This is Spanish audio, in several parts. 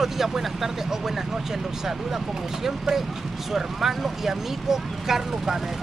buenos días, buenas tardes o buenas noches. Los saluda como siempre su hermano y amigo Carlos Banner.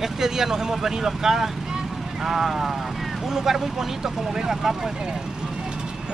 Este día nos hemos venido acá a un lugar muy bonito, como ven acá, pues eh,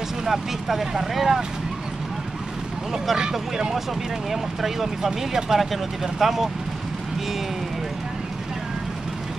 es una pista de carrera. Unos carritos muy hermosos, miren, y hemos traído a mi familia para que nos divertamos y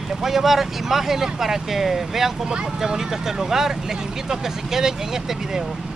les voy a llevar imágenes para que vean cómo de bonito este lugar. Les invito a que se queden en este video.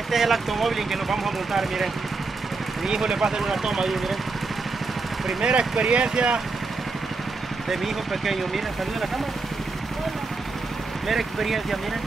Este es el automóvil en que nos vamos a montar, miren. Mi hijo le va a hacer una toma ahí, miren. Primera experiencia de mi hijo pequeño, miren, salud de la cámara. Primera experiencia, miren.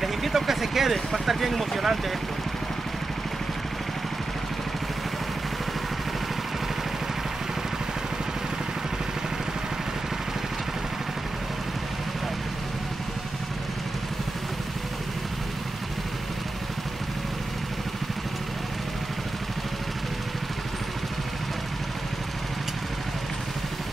Les invito a que se quede, va a estar bien emocionante esto.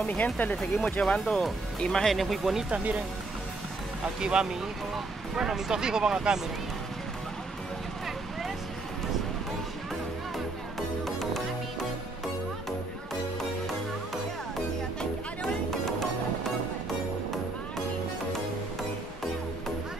Bueno, mi gente, le seguimos llevando imágenes muy bonitas, miren. Aquí va mi hijo. Bueno, mis dos hijos van acá, miren.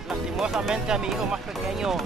Lastimosamente a mi hijo más pequeño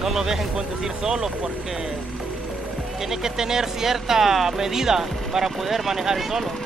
no lo dejen conducir solo porque tiene que tener cierta medida para poder manejar solo.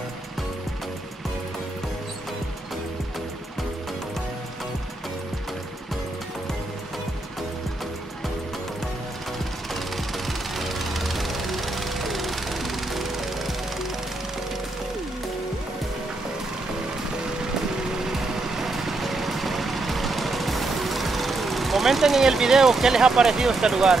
Comenten en el video qué les ha parecido este lugar.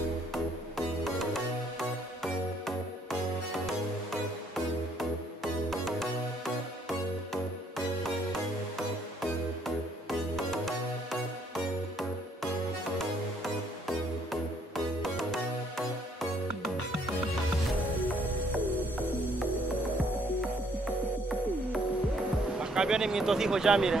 Vienen mis dos hijos ya, miren.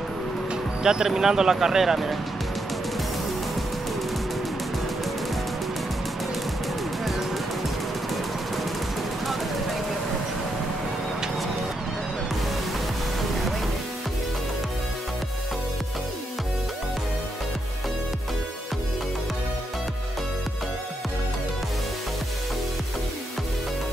Ya terminando la carrera, miren.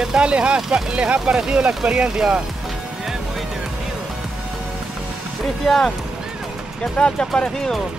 ¿Qué tal les ha, les ha parecido la experiencia? Bien, muy divertido. Cristian, ¿qué tal te ha parecido?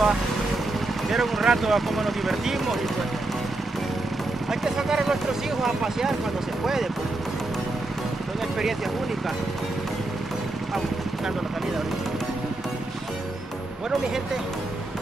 ¿Va? vieron un rato ¿va? cómo nos divertimos y pues hay que sacar a nuestros hijos a pasear cuando se puede, pues. Son experiencias únicas. Vamos, buscando la salida ahorita. Bueno, mi gente,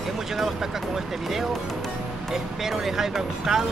hemos llegado hasta acá con este video. Espero les haya gustado.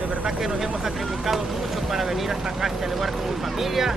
De verdad que nos hemos sacrificado mucho para venir hasta acá, a este lugar con mi familia.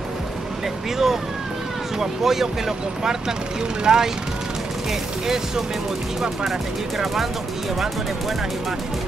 Les pido su apoyo, que lo compartan y un like, que eso me motiva para seguir grabando y llevándoles buenas imágenes.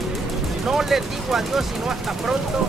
No les digo adiós, sino hasta pronto.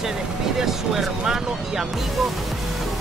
Se despide su hermano y amigo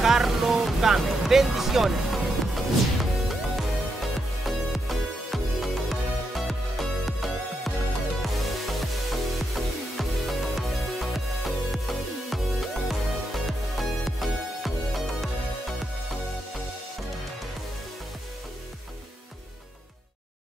Carlos Gámez. Bendiciones.